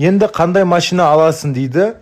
енді қандай машина аласың дейді.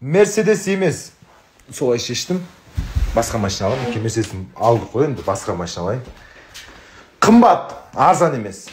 Мерседес емес. Солай шештім. Басқа машина аламын. Мерседесті алдық қой енді басқа машина алайын. Қымбат арзан емес.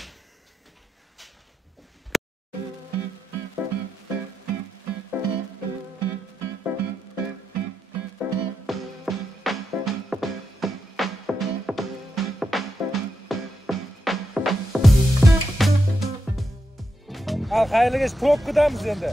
Ал қайырлы кеш пробкадамыз енді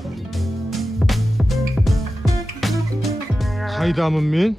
қайдамын мен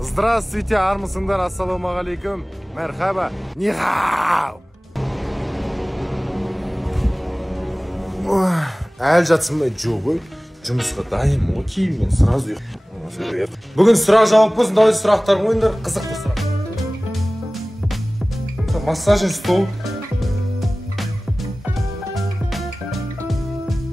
здравствуйте армысыңдар ассалаумағалейкум. Мәрхаба нихау әлі жатсың ба жоқ ой жұмысқа дайынмын ғой киіммен сразу ұйық- бүгін сұрақ жауап болсын давайте сұрақтар қойыңдар қызықты сұрақ. Массажный стол.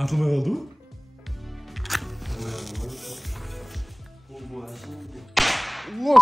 атылмай қалды ма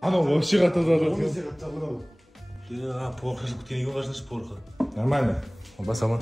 анау вообще қатты атады А, порха, күткен екен важно порха. нормально бас аман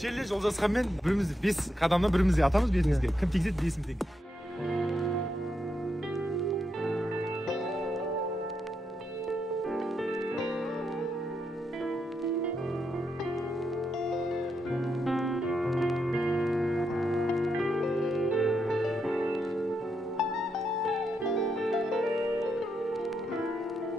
Челлендж олжасханмен біріміз бес қадамнан бірімізге атамыз бетімізге. Кім тигізеді бес мың теңге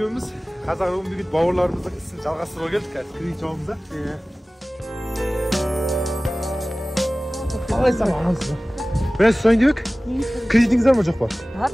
бұл жігіт екеуміз қазақ өмірге бауырларымыздың ісін жалғастыруға келдік қазір кредит жауымыз да қалайсың амансыз ба біраз сұрайын деп едік кредитіңіз бар ма жоқ па Var.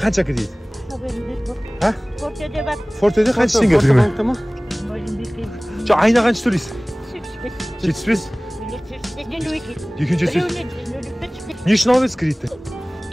қанша кредит Haberiniz yok. Ha? Ortada bak. фортеде қанша теңге төлеме Boyun bir kez. жоқ айына қанша төлейсіз Sürçmek. жетпіс бес Millet sürçmekten öyle. екінші сөз Öyle öyle sürçmek. не үшін алып едіңіз кредитті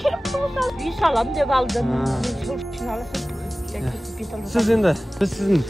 Kim bulsa bir salam dev aldım. Sürçün alasın. сіз енді біз сіздің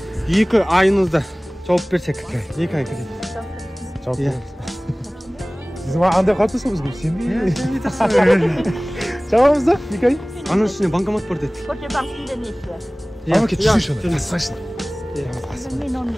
екі айыңызды жауап берсек екі ай кредит жауап Иә. сіз маған андай қалып тұрсыз ғой бізге сенбей. Жауабыңыз да екі ай. Аның ішінде банкомат бар деді. Ne iş var? ана Иә, оны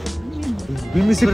білмесек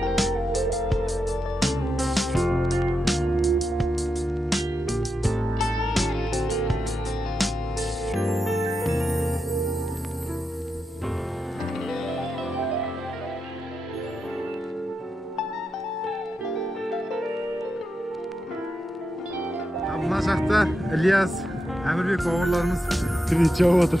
мына жақта ілияс әмірбек бауырларымыз кредит жауып отыр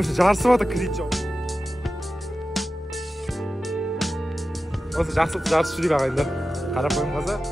осы жарысып жатыр кредит жауып осы жақсылық жарысып жүрейік ағайындар қарапайым қазақ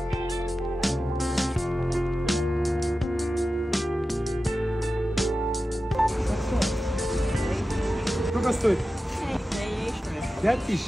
Сколько стоит? Конечно. Пять тысяч?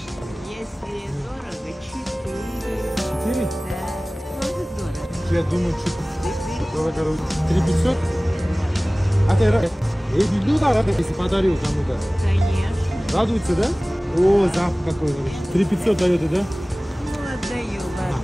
Если дорого, четыре. Четыре? Да. Тоже дорого. Я думаю, чуть доллар, короче, 3500. А ты рад? Я люблю рад, если подарил кому-то. Конечно. Радуется, да? О, запах какой, короче. 3500 даете, да? Ну, отдаю, ладно.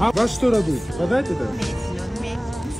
А, а вас что радует? Подать это?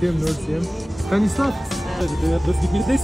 707. Станислав? Да. Это не здесь?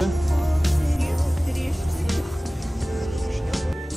Да.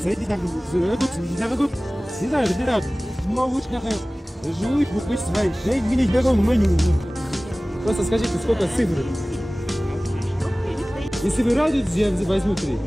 Среди так, дорогой, всегда, всегда, могу, живут, буквально, жить, мне не дорогой, мы не Просто скажите, сколько цифр? Если вы радуетесь, я возьму три.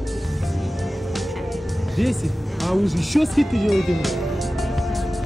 Десять? А уже еще скидки делаете мне?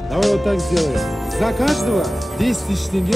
Давай вот так сделаем. За каждого 10 тысяч тенге,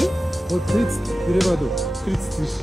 вот 30 переводу. 30 тысяч.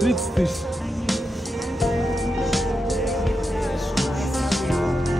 30 тысяч.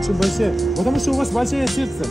Что большая? Потому что у вас большое сердце.